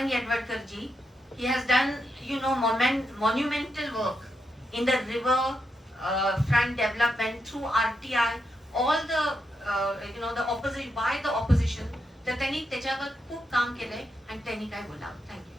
Bhavani Advaitkarji. He has done, you know, momen- monumental work in the river uh, front development through RTI, all the, uh, you know, the opposition, by the opposition. तर त्यांनी त्याच्यावर खूप काम केलंय आणि त्यांनी काय बोलावं थँक्यू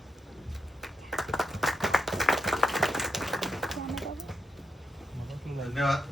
धन्यवाद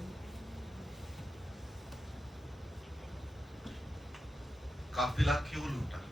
काफिला क्यों लूटा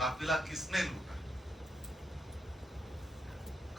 काफिला किसने लूटा?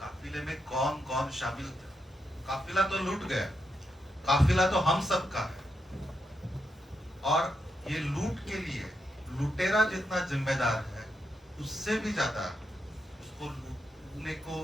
काफिले में कौन कौन शामिल था? काफिला तो लूट गया। काफिला तो हम सब का है। और ये लूट के लिए लुटेरा जितना जिम्मेदार है, उससे भी ज़्यादा उसको लूटने को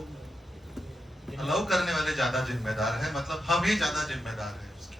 अलाउ करने वाले ज़्यादा जिम्मेदार है मतलब हम ही ज़्यादा जिम्मेदार है उसके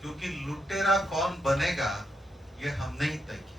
क्योंकि लुटेरा कौन बनेगा, ये हमने ही तय किया।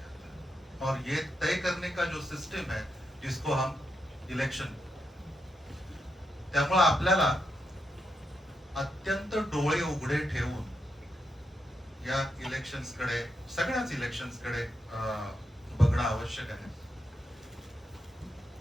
और ये तय करने का जो सिस्टम है जिसको हम इलेक्शन त्यामुळे आपल्याला अत्यंत डोळे उघडे ठेवून या इलेक्शन्सकडे सगळ्याच इलेक्शन्सकडे बघणं आवश्यक आहे.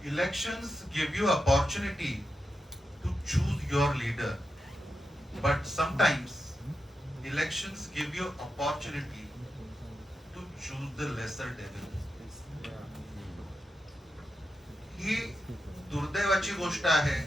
Elections give you opportunity to choose your leader but sometimes elections give you opportunity to choose the lesser develop ही दुर्दैवाची गोष्ट आहे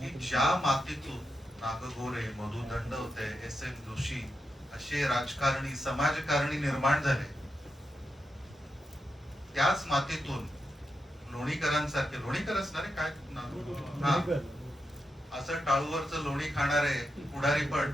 की ज्या मातीतून नागगोरे मधु दंडवते एस एम जोशी असे राजकारणी समाजकारणी निर्माण झाले. त्याच मातीतून लोणीकरांसारखे लोणीकर असणारे काय हा. असं टाळूवरच लोणी खाणारे पुढारी पण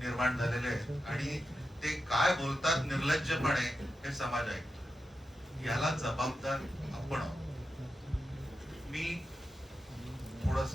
निर्माण झालेले आहेत. आणि ते काय बोलतात निर्लज्जपणे हे समाज ऐकतो. याला जबाबदार आपण आहोत. मी थोडस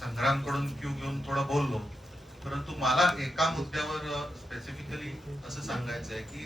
संग्रामकडून क्यू घेऊन थोडं बोललो. परंतु मला एका मुद्द्यावर स्पेसिफिकली असं सांगायचं आहे की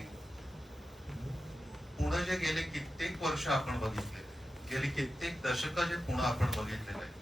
पुणे जे गेले कित्येक वर्ष आपण बघितले गेली कित्येक दशक जे पुणे आपण बघितलेलं आहे.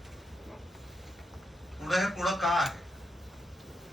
पुणे हे पुणे का आहे?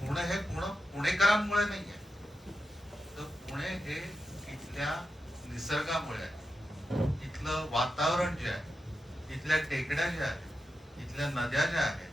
पुणे हे पुणे पुणेकरांमुळे नाही आहे. तर पुणे हे इथल्या निसर्गामुळे आहे. इथलं वातावरण जे आहे इथल्या टेकड्या ज्या आहेत इथल्या नद्या ज्या आहेत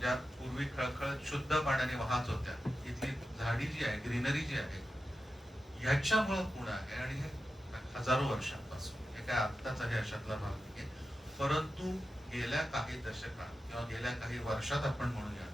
ज्या पूर्वी खळखळत शुद्ध पाण्याने वाहत होत्या इथली झाडी जी आहे ग्रीनरी जी आहे ह्याच्यामुळं पुणे आहे आणि हे हजारो वर्षांपासून हे काय आत्ताच आहे अशातला भाग नाही परंतु गेल्या काही दशकात किंवा गेल्या काही वर्षात आपण म्हणूया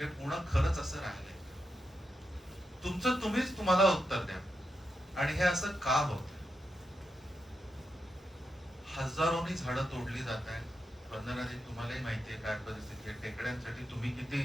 हे पुणे खरंच असं राहिलंय. तुमचं तुम्हीच तुम्हाला उत्तर द्या. आणि हे असं का होतं? हजारोनी झाडं तोडली जात आहेत. वंदनाजी तुम्हालाही माहिती आहे काय परिस्थिती आहे. टेकड्यांसाठी तुम्ही किती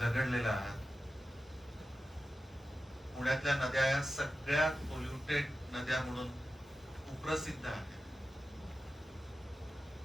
झगडलेला आहात? पुण्यातल्या नद्या या सगळ्या पोल्युटेड नद्या म्हणून कुप्रसिद्ध आहेत.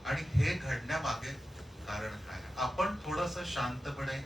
आणि हे घडण्यामागे कारण काय? आपण थोडस शांतपणे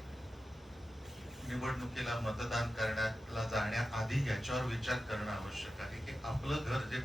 निवडणुकीला मतदान करण्याला जाण्याआधी याच्यावर विचार करणं आवश्यक आहे की आपलं घर जे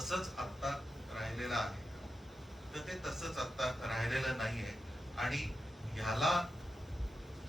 तसंच आत्ता राहिलेलं आहे. तर ते तसंच आता राहिलेलं नाही आहे आणि ह्याला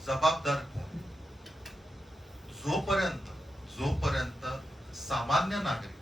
जबाबदार कोण? जोपर्यंत जोपर्यंत सामान्य नागरिक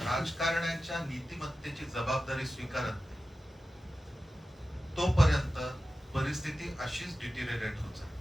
राजकारण्यांच्या नीतिमत्तेची जबाबदारी स्वीकारत नाही तोपर्यंत परिस्थिती अशीच डिटिरेट होत जाते.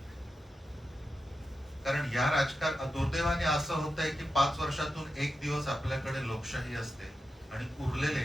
कारण या राजकारण दुर्दैवाने असं होत आहे की पाच वर्षातून एक दिवस आपल्याकडे लोकशाही असते आणि उरलेले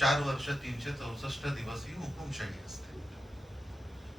चार वर्ष तीनशे चौसष्ट दिवस ही हुकुमशाही असते.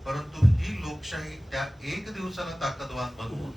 परंतु ही लोकशाही त्या एक दिवसाला ताकदवान बनवून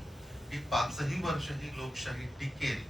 ही पाचही वर्ष ही लोकशाही टिकेल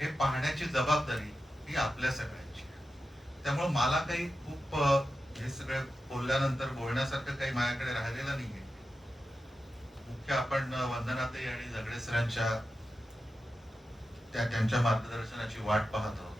हे पाहण्याची जबाबदारी ही आपल्या सगळ्यांची आहे. त्यामुळे मला काही खूप हे सगळं बोलल्यानंतर बोलण्यासारखं काही माझ्याकडे राहिलेलं नाहीये. मुख्य आपण वंदनाताई आणि जगडे सरांच्या त्या त्यांच्या मार्गदर्शनाची वाट पाहत आहोत.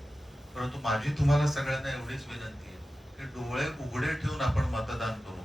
परंतु माझी तुम्हाला सगळ्यांना एवढीच विनंती आहे की डोळे उघडे ठेवून आपण मतदान करू.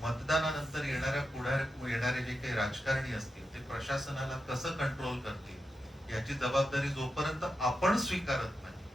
मतदानानंतर येणाऱ्या पुढे येणारे जे काही राजकारणी असतील ते प्रशासनाला कसं कंट्रोल करतील याची जबाबदारी जोपर्यंत आपण स्वीकारत नाही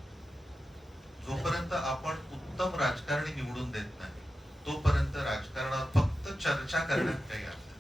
जोपर्यंत आपण उत्तम राजकारणी निवडून देत नाही तोपर्यंत राजकारणात फक्त चर्चा करण्यात काही अर्थ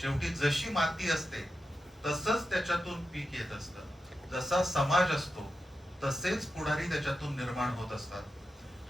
शेवटी जशी माती असते तसंच त्याच्यातून पीक येत असतं. जसा समाज असतो तसेच पुढारी त्याच्यातून निर्माण होत असतात.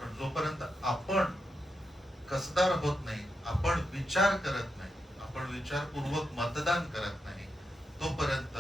पण जोपर्यंत आपण कसदार होत नाही आपण विचार करत नाही आपण विचारपूर्वक मतदान करत नाही तोपर्यंत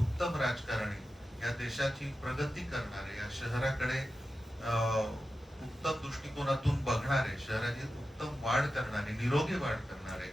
उत्तम राजकारणी या देशाची प्रगती करणारे या शहराकडे अं, उत्तम दृष्टिकोनातून बघणारे शहराची उत्तम वाढ करणारे निरोगी वाढ करणारे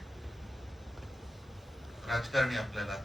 राजकारणी आपल्याला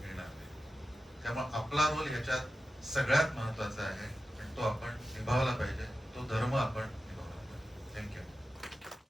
मिळणार नाही. त्यामुळे आपला रोल याच्यात सगळ्यात महत्त्वाचा आहे आणि तो आपण निभावला पाहिजे. तो धर्म आपण निभावला पाहिजे. थँक्यू